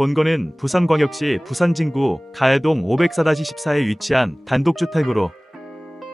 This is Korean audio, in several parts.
본건은 부산광역시 부산진구 가해동 504-14에 위치한 단독주택으로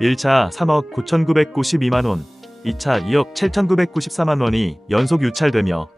1차 3억 9,992만원, 2차 2억 7,994만원이 연속 유찰되며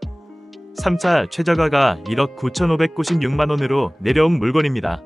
3차 최저가가 1억 9,596만원으로 내려온 물건입니다.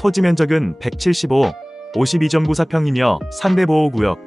토지 면적은 175, 52.94평이며 상대보호구역,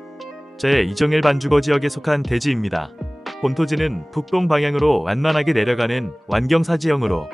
제2정 일 반주거 지역에 속한 대지입니다. 본토지는 북동 방향으로 완만하게 내려가는 완경사지형으로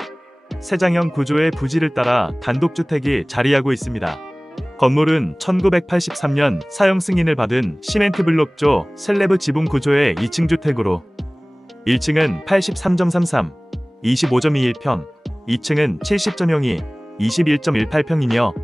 세장형 구조의 부지를 따라 단독주택이 자리하고 있습니다. 건물은 1983년 사용 승인을 받은 시멘트 블록조 슬래브 지붕 구조의 2층 주택으로 1층은 83.33, 25.21평, 2층은 70.02, 21.18평이며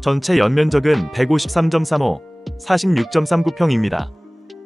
전체 연면적은 153.35, 46.39평입니다.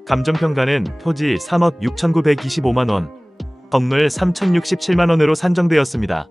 감정평가는 토지 3억 6,925만원, 건물 3,067만원으로 산정되었습니다.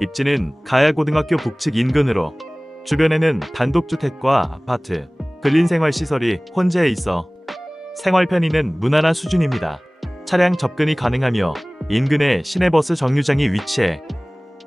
입지는 가야고등학교 북측 인근으로 주변에는 단독주택과 아파트, 근린생활시설이 혼재해 있어 생활 편의는 무난한 수준입니다. 차량 접근이 가능하며 인근에 시내버스 정류장이 위치해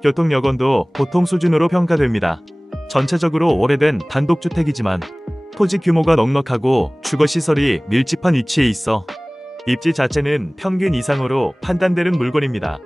교통 여건도 보통 수준으로 평가됩니다. 전체적으로 오래된 단독주택이지만 토지 규모가 넉넉하고 주거시설이 밀집한 위치에 있어 입지 자체는 평균 이상으로 판단되는 물건입니다.